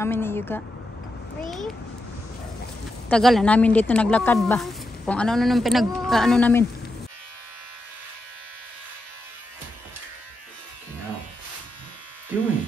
How many you got? Three. Tagal na namin dito naglakad ba? Kung ano-ano nung pinag, ah, ano namin. Now, doing.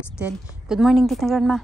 Still. Good morning, Tita Grandma.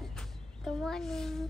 Good morning.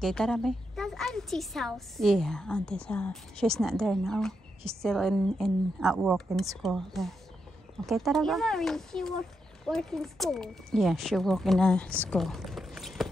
Okay, tara ba? That's Auntie's house. Yeah, auntie's house. She's not there now. She's still in, in at work in school there. Okay, tara Yeah, ba? mommy, she work work in school. Yeah, she work in a school.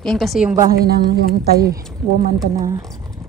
Yan kasi yung bahay ng yung Thai woman pa na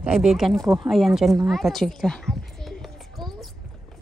kaibigan ko. Ayan dyan mga kachika.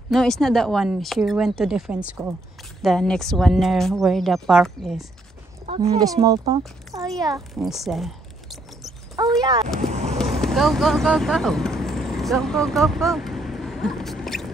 No, it's not that one. She went to different school. The next one there where the park is. Okay. Mm, the small park Oh yeah. is uh, Oh yeah. Go, go, go, go. Go, go, go, go.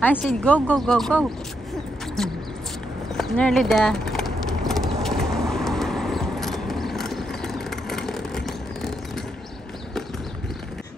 I said go, go, go, go. Nearly there.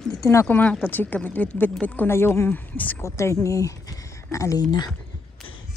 Dito na ako mga kachika. Bit-bit-bit ko na yung scooter ni Alina.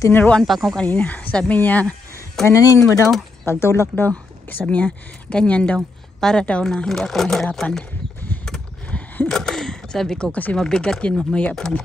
Tinuruan pa ako kanina. Sabi niya, gananin mo daw. Pagtulak daw. Sabi niya, ganyan daw. Para daw na hindi ako mahirapan. Sabi ko kasi mabigat yun mamaya pag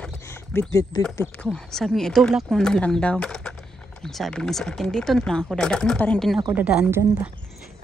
bit bit bit bit ko. Sabi niya itulak mo na lang daw. Sabi niya sa akin dito na lang ako dadaan. Para hindi na ako dadaan dyan ba.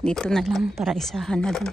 Dito na lang para isahan na doon.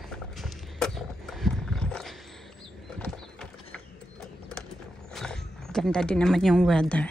Ganda din naman yung weather.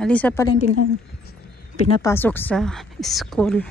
Alisa pa rin din na pinapasok sa school.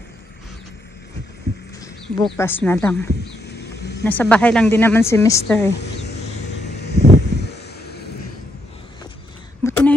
Bukas na lang. Nasa bahay lang din naman si Mr. eh. Buti na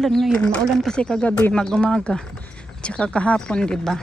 pinaumulan ngayon. Maulan kasi kagabi, mag-umaga. Tsaka kahapon, di ba?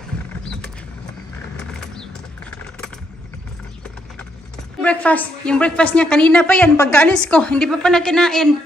Breakfast. Yung breakfast niya kanina pa yan. Pagkaalis ko, hindi pa pa nakinain.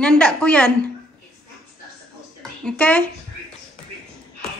Hinanda ko yan. Okay?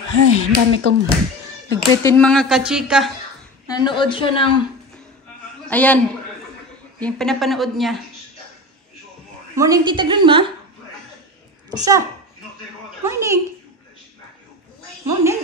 Ay, ang dami kong ligpitin mga kachika. Nanood siya ng Ayan. Yung pinapanood niya. Morning, Tita Grandma. Sa? Morning. Morning.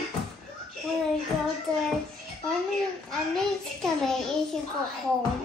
When I go there, mommy, I need to come in. You go home.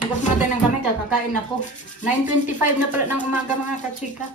Bukas mata ng kami, kakakain ako. 9.25 na pala ng umaga mga kachika.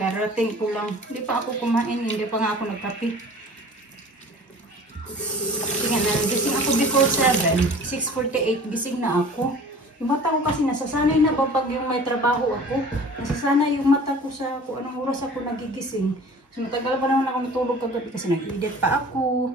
Darating ko lang. Hindi pa ako kumain, hindi pa nga ako nagkape. Tingnan na, gising ako before 7. 6.48, gising na ako. Yung mata ko kasi nasasanay na ba pag yung may trabaho ako. Nasasanay yung mata ko sa kung anong oras ako nagigising. So matagal pa naman ako natulog kagabi kasi nag-edit pa ako.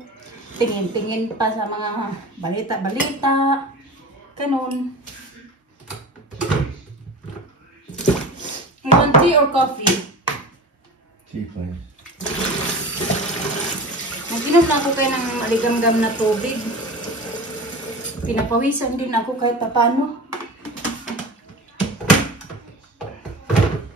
Tingin-tingin pa sa mga balita-balita. Ganun. You want tea or coffee? Tea, please. Nag-inom na ako kayo ng maligamgam na tubig. Pinapawisan din ako kahit papano.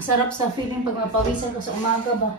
Masarap sa feeling pag mapawisan ka sa umaga ba.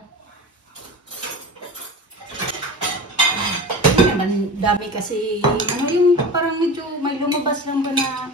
Hindi naman dami kasi, ano yung parang medyo may lumabas lang ba na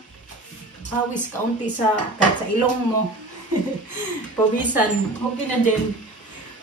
awis kaunti sa, kahit sa ilong mo. Pawisan, okay na din.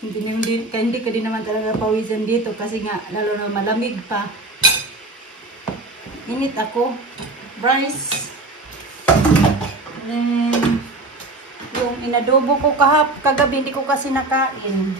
Hindi, hindi, hindi ka din naman talaga pawisan dito kasi nga lalo na malamig pa. Init ako. Rice. Then, yung inadobo ko kahap, kagabi hindi ko kasi nakain.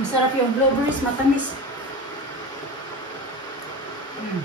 Masarap yung blueberries, matamis. Mm.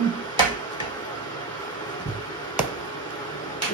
Mm.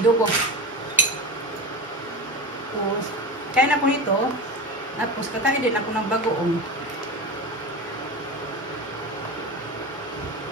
Dugo. Tapos, kain ako nito. Tapos, kakain din ako ng bagoong.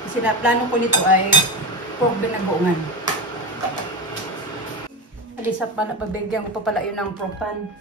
Kasi na plano ko nito ay pork binagoongan. Alisa pala, pabigyan ko pa pala yun ng propan.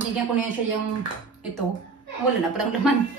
Bigyan ko na yan siya yung ito. Wala na palang laman.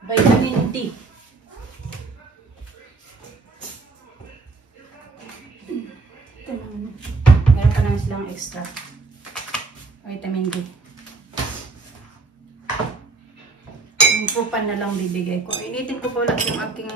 Vitamin D. Yung propan na lang bibigay ko. Initin ko pala yung aking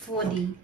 foodie.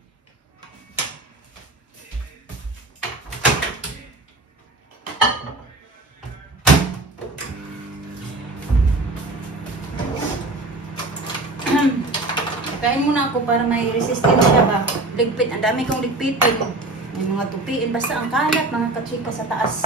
Kain muna ako para may resistensya ba. Ligpit, ang dami kong ligpitin. May mga tupiin, basta ang kalat, mga katsika sa taas.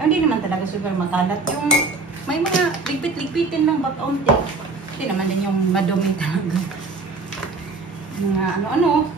Hindi naman talaga super makalat. Yung may mga ligpit-ligpitin lang bak onti. Hindi naman din yung madumi talaga. Mga ano-ano.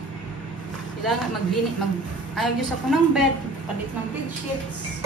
Kailangan maglini, mag ayos ako ng bed, palit ng bed sheets.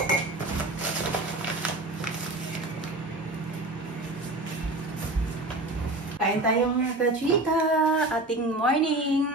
Kain tayo mga kachika. Ating morning.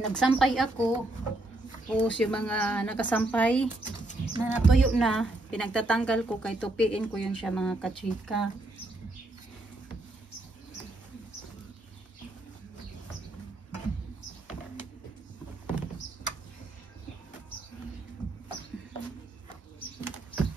Nagsampay ako. Tapos yung mga nakasampay na natuyo na, pinagtatanggal ko kay tupiin ko yun siya mga kachika.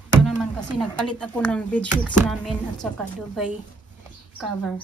Ito naman kasi nagpalit ako ng bedsheets namin at saka Dubai cover.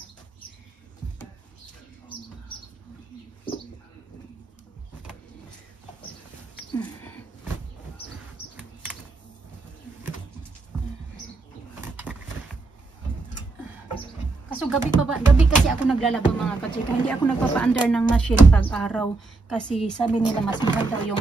Kaso gabi pa gabi kasi ako naglalaba mga kachika. Hindi ako nagpapa-under ng machine pag araw. Kasi sabi nila mas maganda yung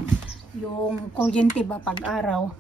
yung kuryente ba pag araw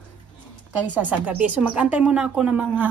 kaysa sa gabi. So mag-antay muna ako ng mga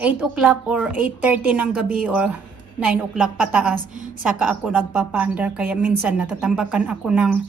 8 o'clock or 8.30 ng gabi or 9 o'clock pataas. Saka ako nagpapa-under. Kaya minsan natatambakan ako ng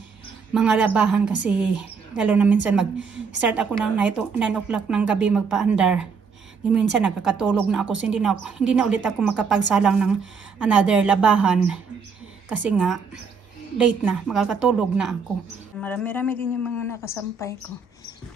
mga labahan kasi lalo na minsan mag-start ako ng 9 o'clock ng gabi magpa-under. Minsan nakakatulog na ako, hindi na, hindi na ulit ako makapagsalang ng another labahan. Kasi nga, late na, makakatulog na ako. Marami-rami din yung mga nakasampay ko.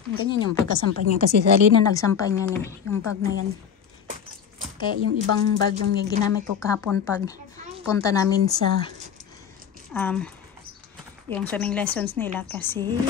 Ganyan yung pagkasampay niya, kasi sali na nagsampay niya ni, yung bag na yan. Kaya yung ibang bag yung ginamit ko kahapon pag punta namin sa um, yung swimming lessons nila kasi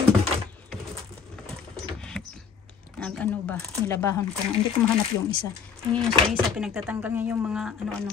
nag ano ba, nilabahan ko. Hindi ko mahanap yung isa. Yung yung sa isa, pinagtatanggal niya yung mga ano-ano.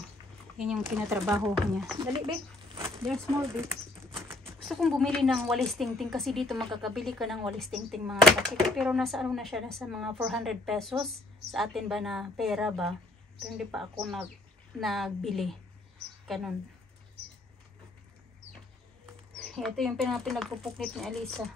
Yan yung pinatrabaho niya. Dali, babe. There's more, babe. Gusto kong bumili ng walis tingting kasi dito makakabili ka ng walis tingting mga kachika. Pero nasa ano na siya, nasa mga 400 pesos. Sa atin ba na pera ba? Pero hindi pa ako nag, nagbili. Ganun. Ito yung pinag pinagpupukit ni Alisa.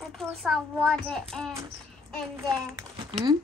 I put water in in there. Hmm?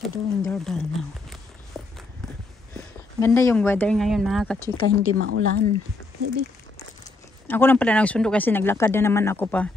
They're doing their bell now. Ganda yung weather ngayon mga kachika, hindi maulan. Baby. Ako lang pala nagsundo kasi naglakad na naman ako pa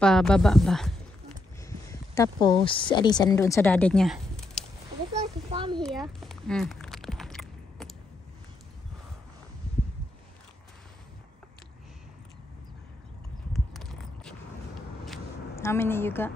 pababa ba. Tapos, si Alisa doon sa daddy niya. It looks like a farm here. Mm. How many you got?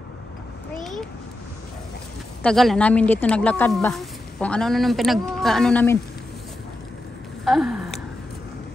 Three. Tagal na namin dito naglakad ba? Kung ano-ano nung pinag, ano namin.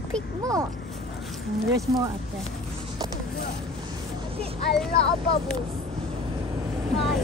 Pick more. There's more up there. Pick a lot of bubbles. Bye.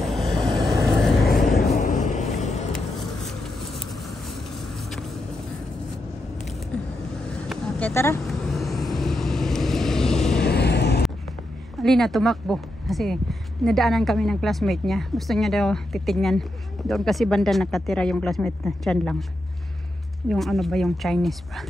Okay, tara. Alina tumakbo kasi nadaanan kami ng classmate niya. Gusto niya daw titingnan. Doon kasi banda nakatira yung classmate na. Diyan lang. Yung ano ba yung Chinese ba.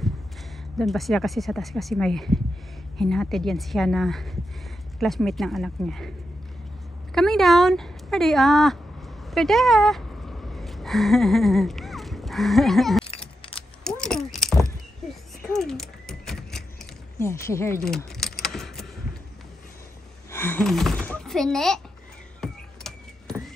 Doon pa sila kasi sa taas kasi may hinatid yan siya na classmate ng anak niya. Coming down. There they are. They're there. It's coming. Yeah, she heard you. Open it.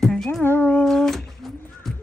Hello.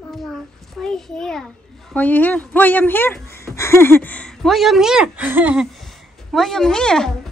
Mama, why here? Why you here? Why I'm here? Why I'm here? Why I'm here?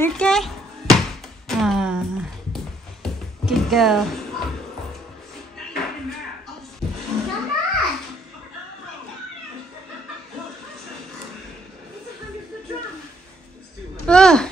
Okay. Ah, good girl. Ugh.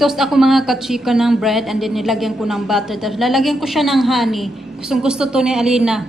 Toast ako mga kachika ng bread and then nilagyan ko ng butter. Tapos lalagyan ko siya ng honey. Gustong gusto to ni Alina.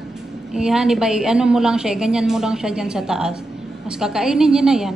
I-honey ba? I-ano mo lang siya. Ganyan mo lang siya dyan sa taas. Mas kakainin niya na yan.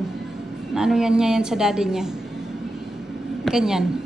Ano yan niya yan sa daddy niya. Ganyan.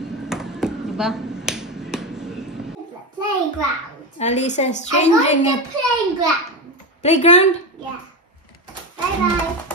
Diba? Playground. Alisa is I like changing the playground. Playground? Yeah. Bye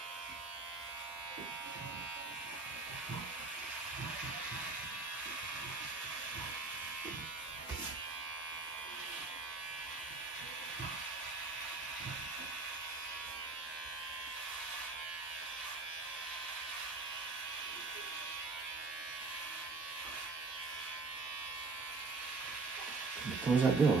Close that door.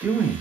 Doing?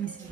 Let me see.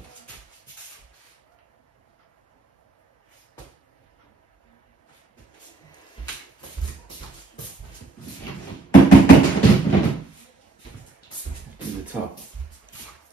To the top.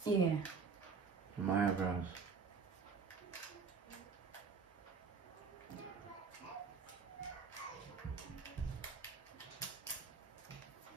Yeah. My eyebrows.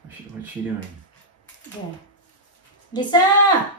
What's she, what's she doing? Yeah. Lisa!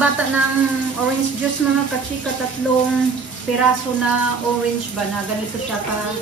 Bata ng orange juice mga kachika, tatlong piraso na orange ba na ganito siya ka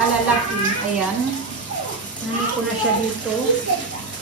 kalalaki. Ayan. Hindi ko na siya dito.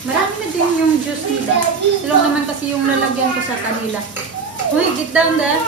Marami na din yung juice nila. Silong naman kasi yung lalagyan ko sa kanila. Uy, get down there.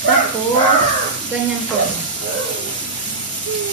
Tapos, ganyan ko.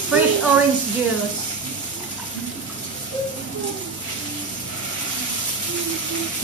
Fresh orange juice.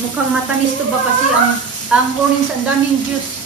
Mukhang matamis to ba kasi ang ang orange ang daming juice.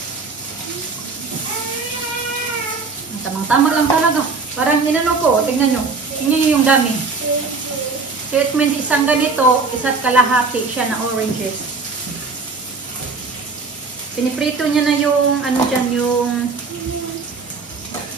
Ang Tamang-tama lang talaga. Parang inano ko, tignan nyo. Tingnan nyo yung dami. So it means isang ganito, isa't kalahati siya na oranges. Piniprito niya na yung ano dyan, yung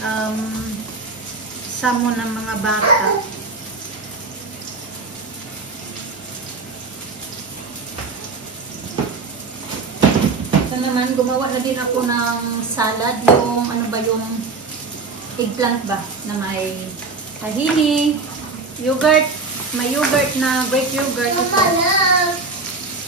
um, samo ng mga bata. Ito naman, gumawa na din ako ng salad, yung ano ba yung eggplant ba na may tahini, yogurt, may yogurt na Greek yogurt. Papa, look.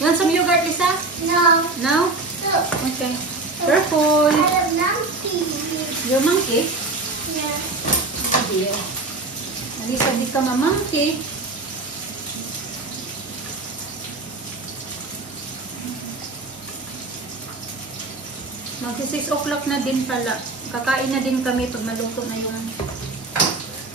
You want some yogurt, Lisa? No. No? Okay. Careful. I have monkey. Your monkey? Yeah. Oh dear. Lisa, di ka mamangki. Magsi 6 o'clock na din pala. Kakain na din kami pag maluto na yung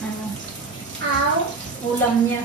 ano, ulam niya.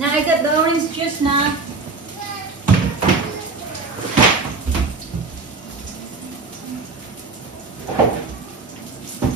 Now I juice na.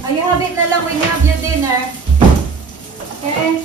Oh, you have na lang when you have your dinner. Okay?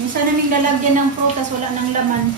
Isa naming lalagyan ng prutas, wala ng laman.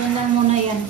Yan lang muna yan.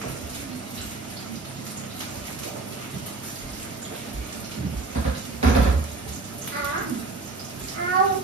Ow.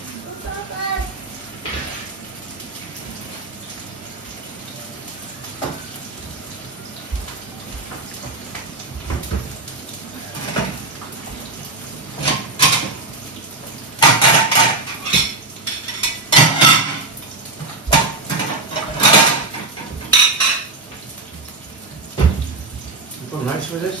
Papa. Rice with this?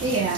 Yeah.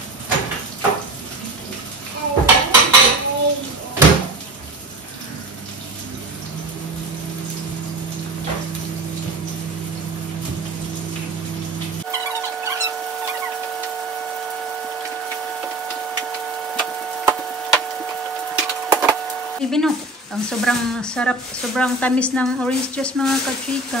Ibino, ang sobrang sarap, sobrang tamis ng orange juice mga kachika.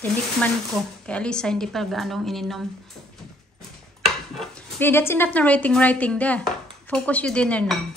Tinikman ko. Kay Alisa, hindi pa gaanong ininom. Hey, that's enough na writing, writing there. Focus your dinner now.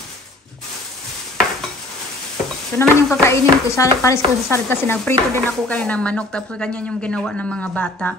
Ito naman yung kakainin ko. Sa, pares ko sa salad kasi nagprito din ako kayo ng manok. Tapos ganyan yung ginawa ng mga bata.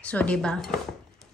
So, ba?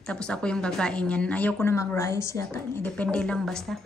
Tapos ako yung kakain yan. Ayaw ko na mag-rice yata. Depende lang basta.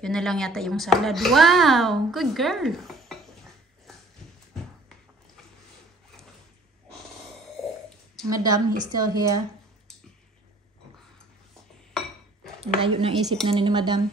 Yun na lang yata yung salad. Wow! Good girl! Madam, he's still here. Ang Layo ng isip na ni Madam.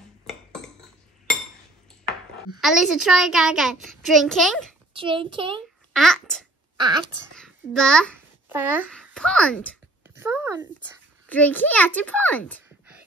Alisa, try again again. Drinking. Drinking. At. At. The. The. Pond. Pond. Drinking at the pond.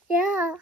Yeah.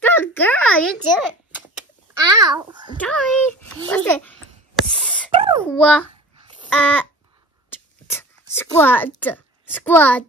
Good girl, you did it. Ow. Sorry. What's it? Squa. Uh. Squad.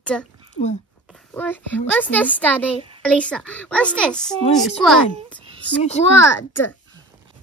What, what's this, Daddy? Lisa, what's this? Squad. Squad.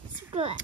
Squad.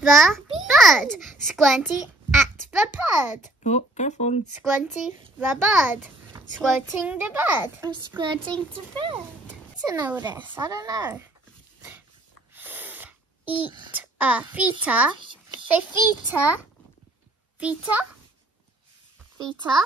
The bird. Squinty at the bird. Oh, careful. Squinty the bird. Squirting the bird. I'm squirting the bird. To know this, I don't know. Eat. Uh, feta. Say feta. Feta. Feta.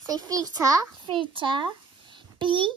Say feta. Feta. Be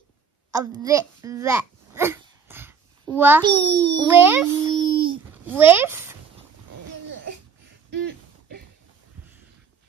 a bit vet. Wa- with with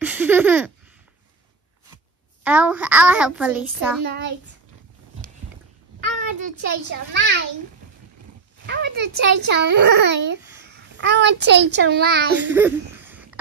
I'll I'll help Elisa. I want to change your mind. I want to change your mind. I want to change your mind.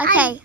okay.